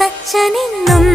തച്ചനെന്നും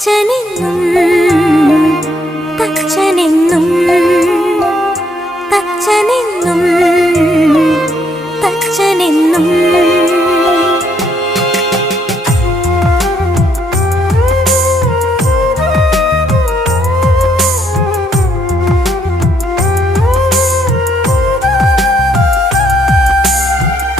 തച്ചനെന്നും തച്ചനെന്നും തച്ചനെന്നും